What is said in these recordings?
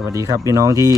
สวัสดีครับพี่น้องที่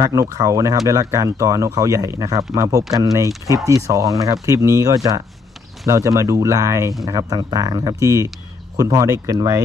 รักนกเขานะครับและรักการต่อนกเขาใหญ่นะครับ มาพบกันในคลิปที่สองนะครับคลิปนี้ก็จะเราจะมาดูลายนะครับต่างๆนะครับที่คุณพ่อได้เกรินไว้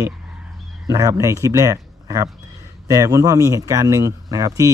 นะครับในคลิปแรกนะครับ แต่คุณพ่อมีเหตุการณ์หนึ่งนะครับที่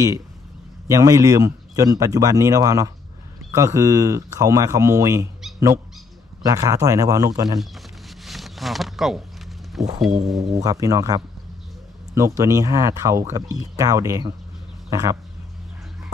ยังไม่ลืมจนปัจจุบันนี้นะพ่อเนาะก็คือเขามาขโมยนกราคาเท่าไหร่นะพ่อนกตัวนั้นห้าพัดเก้าโอ้โหครับพี่น้องครับ นกตัวนี้ห้าเทากับอีกเก้าแดงนะครับ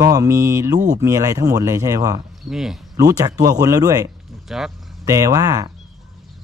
ก็มีรูปมีอะไรทั้งหมดเลยใช่ไหมพ่อนี่รู้จักตัวคนแล้วด้วยรู้จักแต่ว่า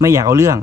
ไม่อยากเอาเรื่อง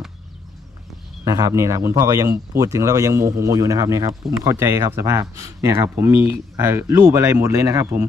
นะครับนี่แหละคุณพ่อก็ยังพูดถึงแล้วก็ยังโมโหอยู่นะครับเนี่ยครับผมเข้าใจครับสภาพเนี่ยครับ ผมมีเอ่อรูปอะไรหมดเลยนะครับ ผม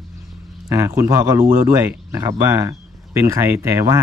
อ่าคุณพ่อก็รู้แล้วด้วยนะครับ ว่าเป็นใครแต่ว่า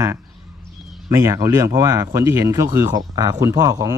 ไม่อยากเอาเรื่อง เพราะว่าคนที่เห็นก็คือของอ่าคุณพ่อของ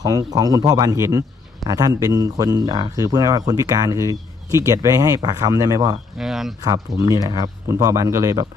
ของของคุณพ่อบันเห็นอ่า ท่านเป็นคนอ่าคือพูดง่ายๆว่าคนพิการคือขี้เกียจไปให้ปากคำได้ไหมพ่องานครับ ผมนี่แหละครับ คุณพ่อบันก็เลยแบบ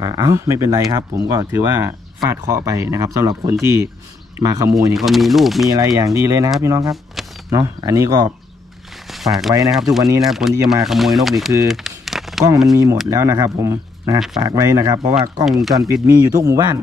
อ่าเอ้าไม่เป็นไรครับ ผมก็ถือว่าฟาดเคราะห์ไปนะครับสำหรับคนที่มาขโมยนี่ก็มีรูปมีอะไรอย่างดีเลยนะครับ พี่น้องครับเนาะอันนี้ก็ฝากไว้นะครับ ทุกวันนี้นะครับคนที่จะมาขโมยนกนี่คือกล้องมันมีหมดแล้วนะครับ ผมนะฝากไว้นะครับ เพราะว่ากล้องวงจรปิดมีอยู่ทุกหมู่บ้าน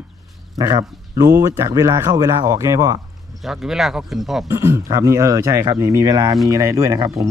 นะครับ รู้จากเวลาเข้าเวลาออกใช่ไหมพ่อรู้ จักเวลาเขาขึ้นพร้อมครับนี่เออใช่ครับนี่มีเวลามีอะไรด้วยนะครับ ผม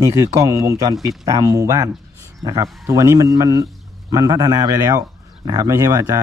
นี่คือกล้องวงจรปิดตามหมู่บ้านนะครับ ทุกวันนี้มันมันมันพัฒนาไปแล้วนะครับ ไม่ใช่ว่าจะ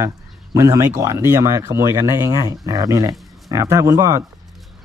เหมือนสมัยก่อนที่จะมาขโมยกันได้ง่ายๆนะครับ นี่แหละนะครับ ถ้าคุณพ่อ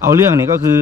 เอาเรื่องนี่ก็คือ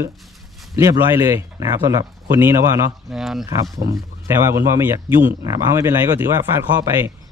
เรียบร้อยเลยนะครับสำหรับคนนี้นะพ่อเนาะงานครับ ผมแต่ว่าคุณพ่อไม่อยากยุ่งนะครับเอาไม่เป็นไรก็ถือว่าฟาดเคราะห์ไป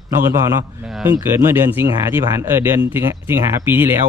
เนอกคุณพ่อเนาะงานเพิ่งเกิดเมื่อเดือนสิงหาที่ผ่านเออเดือนสิงหาสิงหาปีที่แล้ว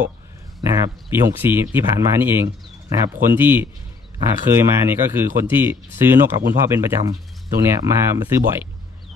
นะครับปีหกสี่ที่ผ่านมานี่เองนะครับ คนที่เคยมาเนี่ยก็คือคนที่ซื้อนกกับคุณพ่อเป็นประจำตรงเนี้ยมามาซื้อบ่อย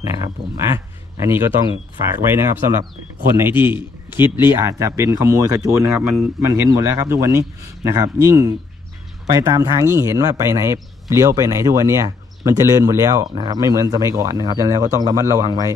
นะครับ ผมอะอันนี้ก็ต้องฝากไว้นะครับสำหรับคนไหนที่คิดรือาจจะเป็นขโมยขโจรนะครับ มันมันเห็นหมดแล้วครับ ทุกวันนี้นะครับ ยิ่งไปตามทางยิ่งเห็นว่าไปไหนเลี้ยวไปไหนทุกวันเนี้ยมันเจริญหมดแล้วนะครับ ไม่เหมือนสมัยก่อนนะครับฉะนั้นก็ต้องระมัดระวังไว้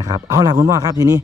นะครับ เอาล่ะคุณพ่อครับทีนี้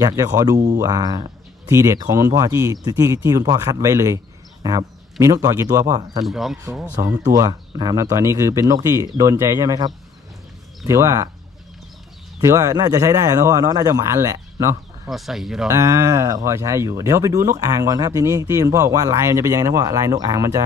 อยากจะขอดูอ่า ทีเด็ดของคุณพ่อที่ที่ที่คุณพ่อคัดไว้เลยนะครับ มีนกต่อกี่ตัวพ่อสรุปสองตัวสองตัวนะครับแล้วตอนนี้คือเป็นนกที่โดนใจใช่ไหมครับ ถือว่า ถือว่าน่าจะใช้ได้นะพ่อเนาะน่าจะหมานแหละเนาะพอใส่อยู่ดอกอ่าพอใช้อยู่ เดี๋ยวไปดูนกอ่างก่อนครับ ทีนี้ที่คุณพ่อบอกว่าลายมันจะเป็นยังไงนะพ่อลายนกอ่างมันจะ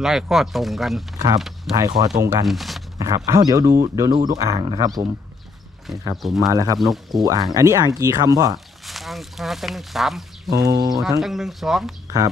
ไล่ข้อตรงกันครับลายคอตรงกันนะครับเอ้าเดี๋ยวดูเดี๋ยวดูนกอ่างนะครับ ผมนี่ครับผมมาแล้วครับ นกกูอ่าง อันนี้อ่างกี่คำพ่อทา งทางตั้งหนึ่งสามโอ้ทาทั้งงตั้งหนึ่งสองครับ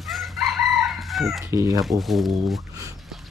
โอเคครับโอ้โห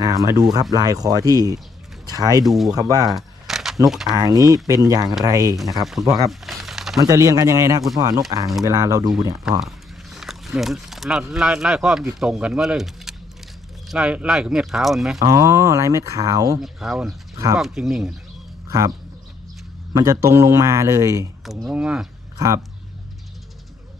อ่ามาดูครับลายคอที่ใช้ดูครับว่านกอ่างนี้เป็นอย่างไรนะครับ คุณพ่อครับ มันจะเรียงกันยังไงนะคุณพ่อนกอ่างเวลาเราดูเนี่ยพ่อเนี่ยไล่ไล่ไล่ข้อมันอยู่ตรงกันมาเลยไล่ไล่กับเม็ดขาวเห็นไหมอ๋อลายเม็ดขาว เม็ดขาวน่ะครับ กล้องจริงนิ่งครับ มันจะตรงลงมาเลย ตรงลงมาครับ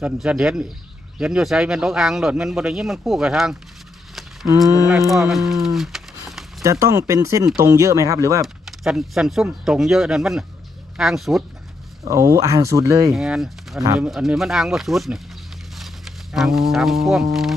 ฉันฉันเห็นเห็นอยู่ใส่เป็นนกอ่างโดดมันบริงี้มันคู่กับทาง อืลายคอมันมจะต้องเป็นเส้นตรงเยอะไหมครับ หรือว่าฉันฉันซุ่มตรงเยอะนั่นมันอ่างสุดโอ้อ่างสุดเลย งานอันครับนี้อันนี้มันอ่างว่าสุดนี่อ่างสามพ่วงอ๋อ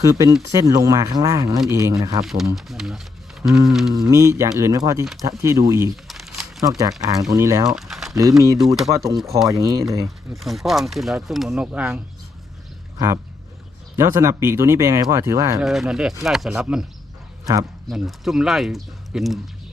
คือเป็นเส้นลงมาข้างล่างนั่นเองนะครับ ผม นั่นละอืมมีอย่างอื่นไหมพ่อที่ที่ดูอีก นอกจากอ่างตรงนี้แล้ว หรือมีดูเฉพาะตรงคออย่างนี้เลยของข้องที่เราตุ้มนกอ่างครับ แล้วสนับปีกตัวนี้เป็นยังไงพ่อถือว่าเออนั่นเด้ไล่สลับมันครับนั่นซุ่มไล่เป็น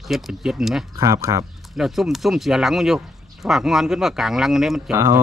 เจ็ดเป็นเจ็ดเห็นไหมครับครับแล้วซุ่มซุ่มเสียหลังมันอยู่ฝากงอนขึ้นว่ากลางหลังอันนี้มันเจ็บอ๋อ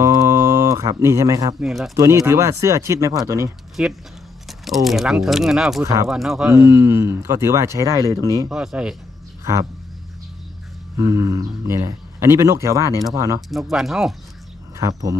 ครับนี่ใช่ไหมครับนี่ละตัวนี้ถือว่าเสื้อชิดไหมพ่อตัวนี้คิดโอ้เสียหลังถึงอะนะผู้ครัถาบวันเนาะเขาอืมก็ถือว่าใช้ได้เลยตรงนี้พ่อใส่ครับ อืมนี่แหละ อันนี้เป็นนกแถวบ้านเนี่ยเนาะพ่อเนาะนกบานเฮาครับ ผม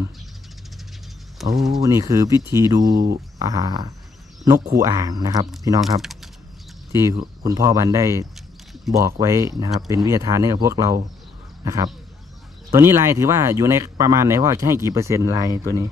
โอ้นี่คือวิธีดูอ่านกคูอ่างนะครับ พี่น้องครับ ที่คุณพ่อบันได้บอกไว้นะครับ เป็นวิทยาทานให้กับพวกเรานะครับ ตัวนี้ลายถือว่าอยู่ในประมาณไหนพ่อจะให้กี่เปอร์เซ็นต์ลายตัวนี้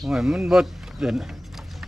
โอ้ยมันบ่เต็ม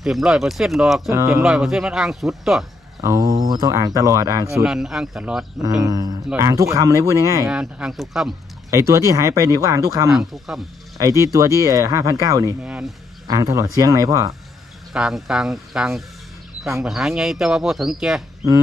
เต็มร้อยเปอร์เซ็นต์ดอกซุ่มเต็มอ๋ร้อยอเปอร์เซ็นต์มันอ่างสุดตัว โอ้ต้องอ่างตลอดอ่างสุดนั่นอ่างตลอดมันอ่จึงาอ่างทุกคำเลยพูดง่ายงานอ่างทุกคๆไอตัวที่หายไปนี่ก็อ่างทุกำคำอ่างทุกคไอที่ตัวที่ห้าพันเก้านี่ำงานอ่างตลอดเสียงไหนพ่อกลางกลางกลางกลางไปหาไงแต่ว่าพอถึงแกอื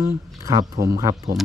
มครับผมครับผม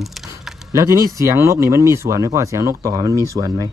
แล้วทีนี้เสียงนกนี่มันมีส่วนไหมพ่อเสียงนกต่อมันมีส่วนไหม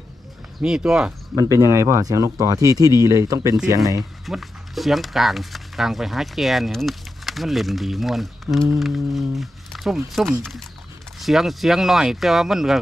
มีตัว มันเป็นยังไงพ่อเสียงนกต่อที่ที่ดีเลยต้องเป็นเสียงไหนมันเสียงกลางกลางไปหาแกเนี่ย มันมันเล่นดีม่วนอืมซุ่มซุ่มเสียงเสียงน้อย แต่ว่ามันก็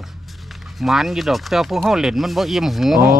หมันอยู่ดอกแต่ว่าผู้เฮาเล่นมันบ่อิ่มหูอ๋อ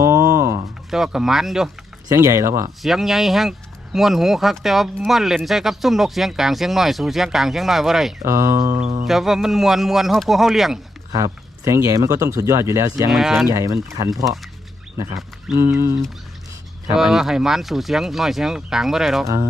แต่ว่าก็หมันอยู่เสียงใหญ่แล้วพ่อเสียงใหญ่แฮงม่วนหูคักแต่ว่ามันเล่นใส่กับซุ่มนกเสียงกลางเสียงน้อยสู่เสียงกลางเสียงน้อยบ่ได้เออแต่ว่ามันม่วนม่วนเฮาผู้เฮาเลี้ยง ครับ เสียงใหญ่มันก็ต้องสุดยอดอยู่แล้ว เสียงมันแม่น เสียงใหญ่มันขันเพราะนะครับ อืม คแต่รับอันว่าให้หมันสู่เสียงน้อยเสียงกลางบ่ได้ดอกอ่า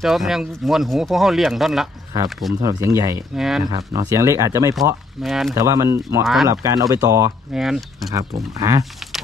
แต่ว่ามันยังม่วนหูผู้เฮาเลี้ยงเท่านั้นละครับผมสำหรับเสียงใหญ่แม่นนะครับเนาะเสียงเล็กอาจจะไม่เพราะ แม่นแต่ว่ามันเหมาะหวานสำหรับการเอาไปต่อแม่นนะครับผมอะ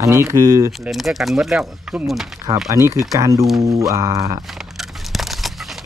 อันนี้คือเล่นแค่กันหมดแล้วซุ่มมุนครับอันนี้คือการดูอ่า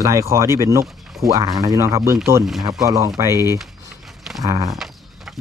ลายคอที่เป็นนกคูอ่างนะพี่น้องครับ เบื้องต้นนะครับ ก็ลองไปอ่า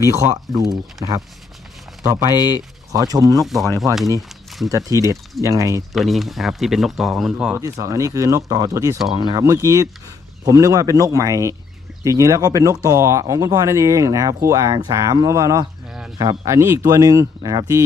วิเคราะห์ดูนะครับ ต่อไปขอชมนกต่อหน่อยพ่อทีนี้ มันจะทีเด็ดยังไงตัวนี้นะครับ ที่เป็นนกต่อของคุณพ่อตัวที่สองอันนี้คือนกต่อตัวที่สองนะครับ เมื่อกี้ผมนึกว่าเป็นนกใหม่ จริงๆแล้วก็เป็นนกต่อของคุณพ่อนั่นเองนะครับ คู่อ่างสามแล้วพ่อเนาะแม่นครับ อันนี้อีกตัวหนึ่งนะครับ ที่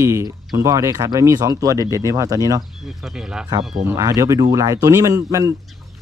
คุณพ่อได้คัดไว้มีสองตัวเด็ดๆนี่พ่อตอนนี้เนาะนี่ตัวนี้ละครับ ผมอ่าเดี๋ยวไปดูลายตัวนี้มันมัน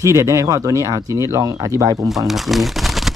ที่เด็ดยังไงพ่อตัวนี้อ่าทีนี้ลองอธิบายผมฟังครับตัวนี้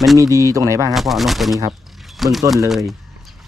มันมีดีตรงไหนบ้างครับพ่อนกตัวนี้ครับ เบื้องต้นเลย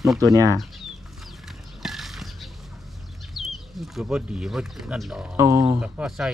นกตัวเนี้ย คือบ่ดีบ่นั่นดอกโอ้ แต่พ่อใส่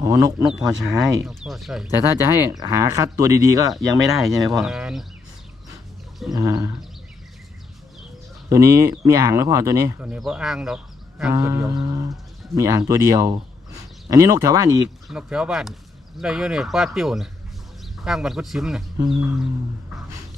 อ๋อนกนกพอใช้พ่อใส่แต่ถ้าจะให้หาคัดตัวดีๆ ก็ยังไม่ได้ใช่ไหมพ่อแม่นอ่าตัวนี้มีอ่างไหมพ่อตัวนี้ตัวนี้บ่อ้างดอกอ้างตัวเดียว อ่ามีอ่างตัวเดียว อันนี้นกแถวบ้านอีกนกแถวบ้านได้อยู่นี่ป้าติ้วนี่อ้างบ้านพุทธซิมนี่อืม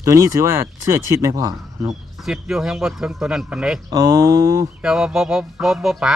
ตัวนี้ถือว่าเสื้อชิดไหมพ่อนก สิทธิ์อยู่แห่งบ่ถึงตัวนั้นปานใดโอ้แต่ว่าบ่บ่บ่บ่ปะ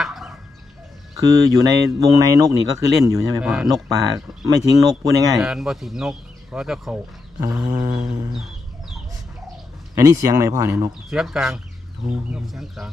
คืออยู่ในวงในนกนี่ก็คือเล่นอยู่ใช่ไหมพ่อใช่นกป่าไม่ทิ้งนกพูดง่ายแม่นบ่ถิ่นนกเพราะจะเขาๆเอออันนี้เสียงไหนพ่อเนี่ยนก เสียงกลางโอ้นกเสียงกลาง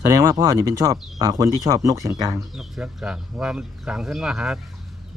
แสดงว่าพ่อนี่เป็นชอบอ่าคนที่ชอบนกเสียงกลางนกเสียงกลางว่ามันกลางขึ้นมาหา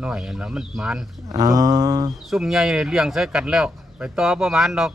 น้อยนั่นล่ะมันหมาน อ๋อซุ่มใหญ่นี่เลี้ยงใส่กันแล้ว ไปต่อประมาณดอก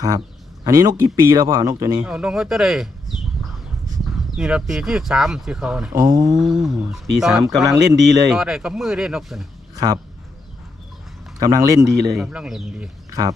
ครับ อันนี้นกกี่ปีแล้วพ่อนกตัวนี้เอานกไว้ตัวใดนี่ละปีที่สามที่เขานี่โอ้ปีสามกำลังเล่นดีเลยต่อได้กับมือได้นกตัวนี้ครับกำลังเล่นดีเลยกำลังเล่นดีครับ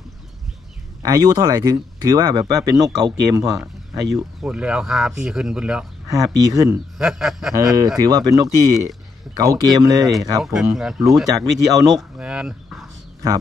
อายุเท่าไหร่ถึง ถือว่าแบบว่าเป็นนกเก๋าเกมพ่ออายุพูดแล้วหาปีขึ้นบุญแล้วห้าปีขึ้น เออ ถือว่าเป็นนกที่เก๋าเกมเลยครับ ผมรู้จักวิธีเอานกแมนครับ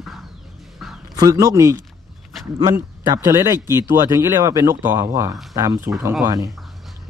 ฝึกนกนี่ มัน จับเฉลยได้กี่ตัวถึงจะเรียกว่าเป็นนกต่อพ่อตามสูตรของพ่อนี่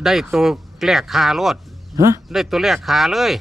ได้ตัวแรกคารอดฮะได้ตัวแรกคาเลย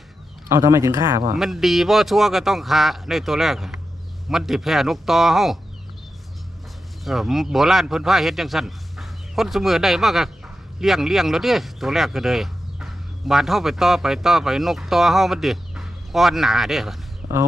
เอาทำไมถึงฆ่าพ่อมันดีบ่ชัวร์ก็ต้องคาได้ตัวแรก มันติแพ้นกต่อเฮาเออโบราณเพิ่นพาเฮ็ดจังซั่นคนสมือได้มากก็เลี้ยงเลี้ยงแล้วเด้ตัวแรกก็เลยบาดเฮาไปต่อไปต่อไปนกต่อเฮามันดิอ่อนหนาเด้ เอา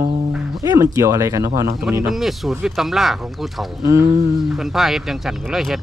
เอ๊ะมันเกี่ยวอะไรกันเนาะพ่อเนาะตรมังนนี้มันเนาะมีสูตรวิตำราของผู้เฒ่าอืมเพิ่นพาเฮ็ดจังซั่นก็เลยเฮ็ด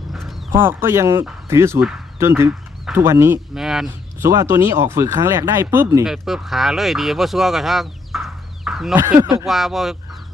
พ่อก็ยังถือสูตรจนถึงทุกวันนี้แม่นสมมุติว่าตัวนี้ออกฝึกครั้งแรกได้ปุ๊บนี่ ได้ปึ๊บขาเลยดีบ่ซัวกระทั่งนกติดนกว่าบ่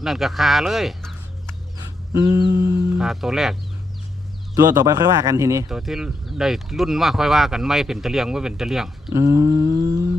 นั่นก็ขาเลยอืมขาตัวแรก ตัวต่อไปค่อยว่ากันทีนี้ ตัวที่ได้รุ่นมาค่อยว่ากันไม่เป็นตะเลียงไม่เป็นตะเลียง อืม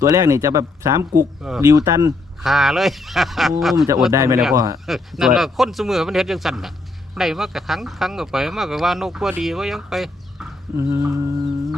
ตัวแรกนี่จะแบบสามกุกเออริวตัน ขาเลยโอ้มันจะอดได้ไหมล่ะพ่อนั่นแหละคนเสมอมันเฮ็ดจังซั่นน่ะได้มากกะครั้งครั้งก็ไปมากกะว่านกว่าดีว่ายังไปอืม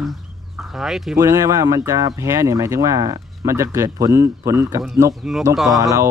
ขายทีมพูดง่ายๆว่ามันจะแพ้เนี่ยหมายถึงว่ามันจะเกิดผลผลกับผลนกนกนกต่ต่ออเรา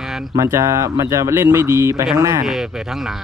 งานมันจะมันจะเล่นไม่ดีไปข้างหน้าไปทางหน้า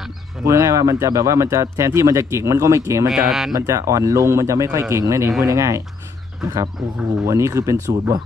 พูดง่ายๆว่ามันจะแบบว่ามันจะแทนที่มันจะเก่งมันก็ไม่เก่งมันจะแม่นมันจะอ่อนลงมันจะไม่ค่อยเก่งนั่นเองเออพูดง่ายๆนะครับโอ้โหอันนี้คือเป็นสูตรบ่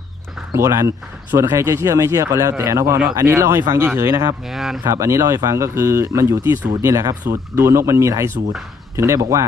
โบราณ ส่วนใครจะเชื่อไม่เชื่อก็แล้วแต่นะพ่อเนาะ อันนี้เล่าให้ฟังเฉยๆนะครับ งานครับ อันนี้เล่าให้ฟังก็คือมันอยู่ที่สูตรนี่แหละครับ สูตรดูนกมันมีหลายสูตร ถึงได้บอกว่า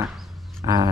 อ่า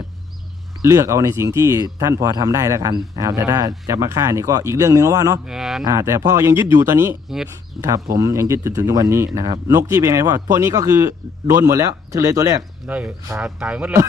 เลือกเอาในสิ่งที่ท่านพอทำได้แล้วกันนะครับ แต่ถ้าจะมาฆ่านี่ก็อีกเรื่องหนึ่งแล้วว่าเนาะ งานอ่า แต่พ่อยังยึดอยู่ตอนนี้ เฮ็ดครับ ผมยังยึดจนถึงทุกวันนี้นะครับ นกที่เป็นไงพ่อ พวกนี้ก็คือโดนหมดแล้วเฉลยตัวแรก ได้ขาตายหมดแล้ว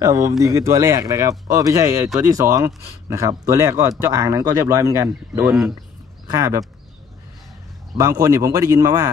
ครับผมนี่คือตัวแรกนะครับโอ้ไม่ใช่เอ่อตัวที่สองนะครับ ตัวแรกก็เจ้าอ่างนั้นก็เรียบร้อยเหมือนกัน โดนฆ่าแบบ บางคนนี่ผมก็ได้ยินมาว่า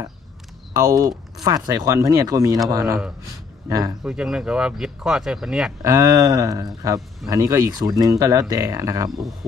เอาฟาดใส่ควันพระเนียดก็มีนะพ่อเนาะเอออ่าผู้จังนึงก็ว่าบิดข้อใส่พะเนียดเออครับ อันนี้ก็อีกสูตรหนึ่งก็แล้วแต่นะครับโอ้โห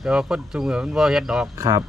แต่ว่าคนซุมือมันบ่เฮ็ดดอกครับ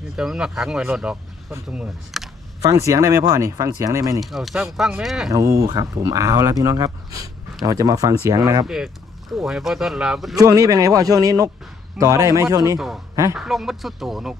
นี่แต่มันมาขังไว้รถดอกคนซุมือ ฟังเสียงได้ไหมพ่อนี่ฟังเสียงได้ไหมนี่เอาสั่งฟังแม่โอ้ครับ ผมเอาแล้วพี่น้องครับ เราจะมาฟังเสียงนะครับเด็กกู้ให้บ่ต้นลาช่วงนี้เป็นไงพ่อช่วงนี้นกต่อได้ไหมช่วงนี้ฮะลงมัดสุดโตนก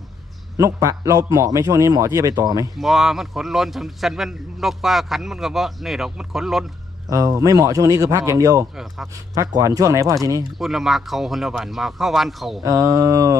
นกปะเราเหมาะไหมช่วงนี้เหมาะที่จะไปต่อไหมบ่มันขนล้นฉันฉันเป็นนกปลาขันมันก็บ่นี่ดอกมันขนล้น เออไม่เหมาะช่วงนี้คือพักอย่างเดียว เออพักพักก่อนช่วงไหนพ่อทีนี้ พุ่นละมาเขาพุ่นละบานมาเข้าวานเขาเอ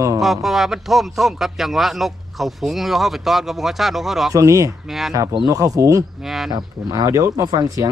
อเพราะเพราะว่ามันท่มท่มกับจังหวะนกเขาฝูงอยู่เข้าไปตอนกับหัวชาตินกเขาดอกช่วงนี้แม่นครับผมนกเข้าฝูงแม่นครับ ผมเอาเดี๋ยวมาฟังเสียง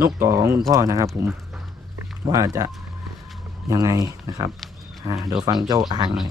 นกต่อของคุณพ่อนะครับ ผม ว่าจะยังไงนะครับ อ่าเดี๋ยวฟังเจ้าอ่างหน่อย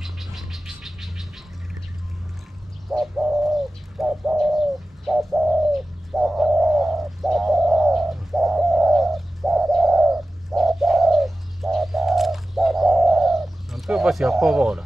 คือบ่เสียโคโบด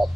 อก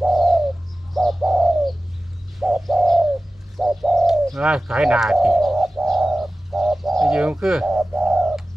ว่าขายหนาติที่ยืมคือ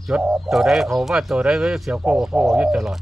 จดตัวใดเขามาตัวใดก็เสียโคโคอยู่ตลอด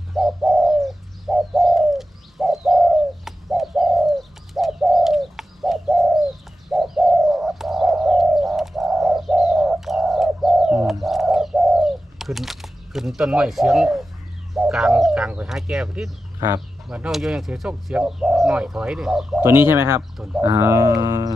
อืมขึ้นขึ้นต้นไม้เสียง กลางกลางไปหาแก้วทิศครับบ้านเฮาอยู่ยังเสียงส่งเสียงหน่อยถอยเด้ตัวนี้ใช่ไหมครับต้นอ่า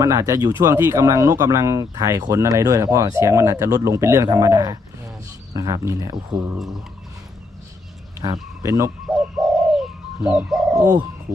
มันอาจจะอยู่ช่วงที่กำลังนกกำลังถ่ายขนอะไรด้วยนะพ่อเสียงมันอาจจะลดลงเป็นเรื่องธรรมดาแม่นนะครับ นี่แหละโอ้โหครับ เป็นนกอืมโอ้ครู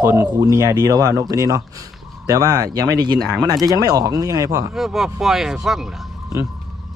ทนครูเนียดีแล้วว่านกตัวนี้เนาะแต่ว่ายังไม่ได้ยินอ่างมันอาจจะยังไม่ออกหรือยังไงพ่อคือบ่ปล่อยให้ฟังล่ะอืม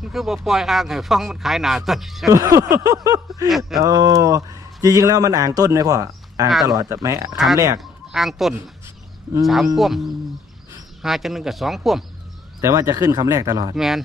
มันคือบ่ปล่อยอ้างให้ฟังมันขายหน้าต้น โอ้จริงๆแล้วมันอ่างต้นไหมพ่ออ่างอ่าง ตลอดไหมคำแรกอ้างต้น อืสามพ่วง หาจังหนึงก็สองพ่วงแต่ว่าจะขึ้นคำแรกตลอดแม่น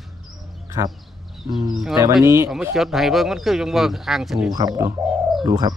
ครับ อืมแต่วันนี้เอามาจดให้เบิ่งมันคือจังบ่อ้างสดูนิทครับดูดูครับ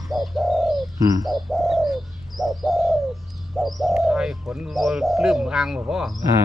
อืมไอ้ขนบ่ลืมอ้างบ่พออ่า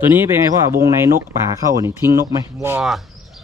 ตัวนี้เป็นไงพ่อวงในนกป่าเข้านี่ทิ้งนกไหมบ่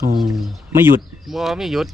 โอ้ไม่หยุดบ่ไม่หยุด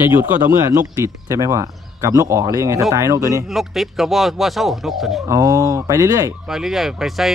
จะหยุดก็ต่อเมื่อนกติดใช่ไหมพ่อกับนกออกหรือยังไงสไตล์นกตัวนี้ นกติดก็บ่บ่เศร้านกตัวนี้อ๋อไปเรื่อยไปเรื่อยๆไปใส่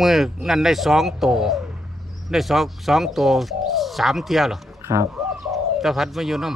มือนั่นได้สองตัวได้สองสองตัวสามเที่ยหรอๆครับแต่พัดมาอยู่น้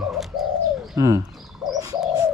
อืม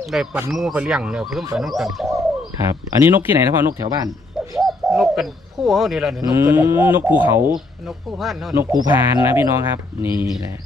ำได้ปั่นหมูไปเลี้ยงเนี่ยเพิ่มไปน้ำกัน ครับ อันนี้นกที่ไหนนะพ่อนกแถวบ้าน นกกันผู้เขานี่แหละนี่อืนกกันมนกภูเขา นกผู้พันเนาะนกภูพานนะพี่น้องครับ นี่แหละ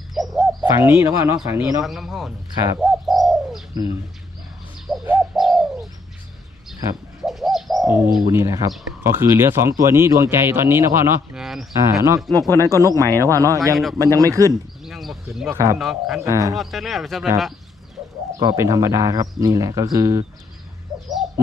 ฝั่งนี้นะพ่อเนาะฝั่งนี้เนาะ ทางน้ำห้อนี่ครับ อืม ครับ โอ้ นี่แหละครับ ก็คือเหลือสองตัวนี้ดวงใจตอนนี้นะพ่อเนาะ งาน อ่า นอกนอกคนนั้นก็นกใหม่นะพ่อเนาะ ยังไม่ดอกมันยังไม่ขึ้น ยังบ่ขึ้นบ่ครัขึ้บนดอกขันก็อ่า ตลอดแต่แรกสำหรับครัละบก็เป็นธรรมดาครับ นี่แหละก็คือ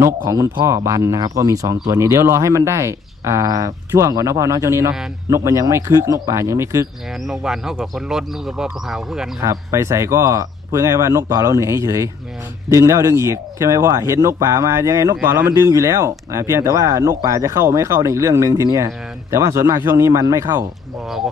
นกของคุณพ่อบันนะครับ ก็มีสองตัวนี้ เดี๋ยวรอให้มันได้อ่าช่วงก่อนนะพ่อเนาะช่วงนี้เนาะงานนกมันยังไม่คึกนกป่ายังไม่คึกงานนกบานเขากับคนรถนกกับบ่เผาคือกันครับ ไปใส่ก็พูดง่ายๆว่านกต่อเราเหนื่อยเฉยงานดึงแล้วดึงอีกใช่ไหมพ่อเห็นนกป่ามายังไงนกต่อเรามันดึงอยู่แล้วอ่าเพียงแต่ว่านกป่าจะเข้าไม่เข้าในอีกเรื่องหนึ่งทีเนี้ยงานแต่ว่าส่วนมากช่วงนี้มันไม่เข้า บ่บ่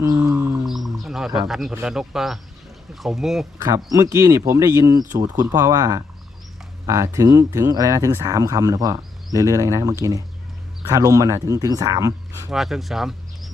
อืมมันหอดคบ่รับ ขันผลละนกปลาเขาหมูครับเมื่อกี้นี่ผมได้ยินสูตรคุณพ่อว่า อ่าถึงถึงอะไรนะถึงสามคำเหรอพ่อหรือเรื่องอะไรนะเมื่อกี้นี่คารมมันอะถึงถึงสามว่าถึงสาม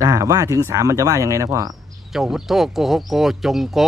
อ่าว่าถึงสามมันจะว่ายังไงนะพ่อเจ้าพุทโธโกโหโกจงโก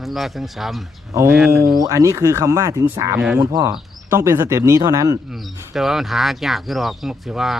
นั่นว่าถึงสามโอ้แม่นเลยอันนี้คือคำว่าถึงสามแม่ขอนงคุณพ่อต้องเป็นสเต็ปนี้เท่านั้น อืมแต่ว่ามันหายากคือดอกนกสิว่า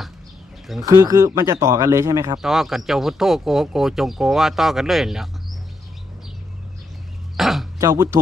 ถึงคือสามคือมันจะต่อกันเลยใช่ไหมครับต่อกันเจ้าพุทโธโกโหโกจงโกว่าต่อกันเลยแหล้ว เจ้าพุทโธ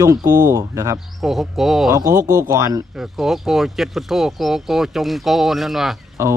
จงโกนะครับโกโหโกอ๋อโกโฮโกก่อนเออโกโหโกเจ็ดพุทโธโกโหโกจงโกนั่นว่าโอ้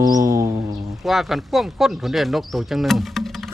ว่ากันคว่ำค้นผลเด่นนกตัวจังหนึ่ง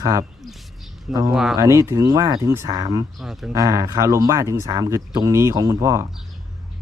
ครับนอ๋กว่าออันนี้ถึงว่าถึงสามว่าถึงอ่าคารมว่าถึงสามคือตรงนี้ของคุณพ่อ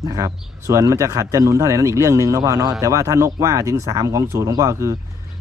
นะครับ ส่วนมันจะขัดจะหนุนเท่าไหร่นั้นอีกเรื่องหนึ่งนะพ่อเนาะแต่ว่าถ้านกว่าถึงสามของสูตรของพ่อคือ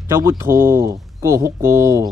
เจ้าพุทโธ โกฮกโก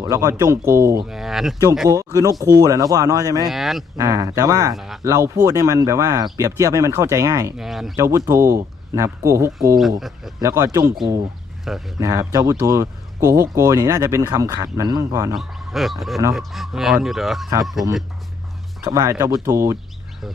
แล้วก็จงโก แมนจงโกก็คือนกครูแหละนะพ่อเนาะใช่ไหมแมนอ่า แต่ว่าเราพูดให้มันแบบว่าเปรียบเทียบให้มันเข้าใจง่าย แมนเจ้าพุทโธนะครับโกฮกโก แล้วก็จงโกนะครับเจ้าพุทโธโกฮกโกนี่น่าจะเป็นคำขัดมันมั้งพ่อเนาะเนาะแมนอยู่เด้อครับผมว่าเจ้าพุทโธ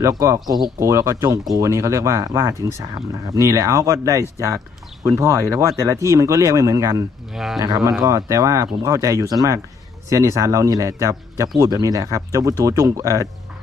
แล้วก็โกฮกโกแล้วก็จงโกนี่เขาเรียกว่าว่าถึงสามนะครับ นี่แหละเอาก็ได้จากคุณพ่ออีกแล้วเพราะว่าแต่ละที่มันก็เรียกไม่เหมือนกันแม่นะครับ มันก็แต่ว่าผมเข้าใจอยู่ส่วนมากเซียนอีสานเรานี่แหละจะจะพูดแบบนี้แหละครับเจ้าพุทโธจงเอ่อ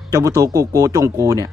เจ้าพุทโธโกโกจงโกเนี่ย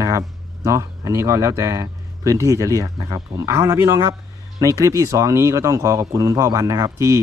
นะครับเนาะอันนี้ก็แล้วแต่พื้นที่จะเรียกนะครับ ผมเอาละพี่น้องครับ ในคลิปที่สองนี้ก็ต้องขอขอบคุณคุณพ่อบันนะครับ ที่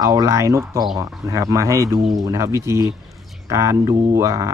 เอาลายนกต่อนะครับมาให้ดูนะครับ วิธีการดูอ่า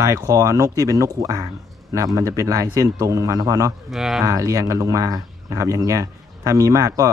ลายคอนกที่เป็นนกคูอ่างนะครับมันจะเป็นลายเส้นตรงลงมานะพ่อเนาะแม่อ่าเรียงกันลงมานะครับ อย่างเงี้ย ถ้ามีมากก็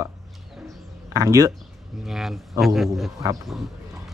อ่างเยอะแม่นโอ้ครับผม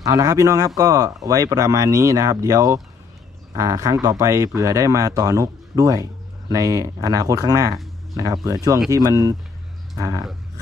เอาละครับพี่น้องครับก็ไว้ประมาณนี้นะครับ เดี๋ยวอ่าครั้งต่อไปเผื่อได้มาต่อนกด้วยในอนาคตข้างหน้านะครับเผื่อช่วงที่มันอ่า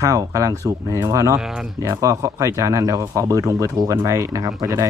ข้าวกำลังสุกเนี่ยว่าเนาะแม่นเดี๋ยวก็ค่อยจะนั่นเดี๋ยวก็ขอเบอร์โทรเบอร์โทรกันไว้นะครับ ก็จะได้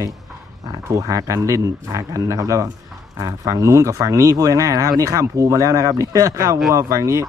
อ่าโทรหากันเล่นหากันนะครับระหว่าง อ่าฝั่งนู้นกับฝั่งนี้พูดง่ายๆนะครับวันนี้ข้ามภูมาแล้วนะครับนี่ ข้ามภูมาฝั่งนี้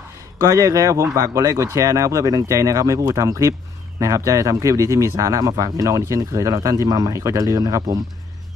ก็เยอะเลยครับผมฝากกดไลค์กดแชร์นะครับเพื่อเป็นกำลังใจนะครับไม่พูดทำคลิปนะครับจะได้ทำคลิปดีที่มีสาระมาฝากพี่น้องที่เช่นเคยสำหรับท่านที่มาใหม่ก็จะลืมนะครับผม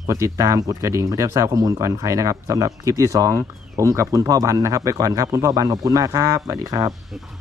กดติดตามกดกระดิ่งเพื่อได้ทราบข้อมูลก่อนใครนะครับสำหรับคลิปที่สองผมกับคุณพ่อบันนะครับ ไปก่อนครับคุณพ่อบันขอบคุณมากครับสวัสดีครับ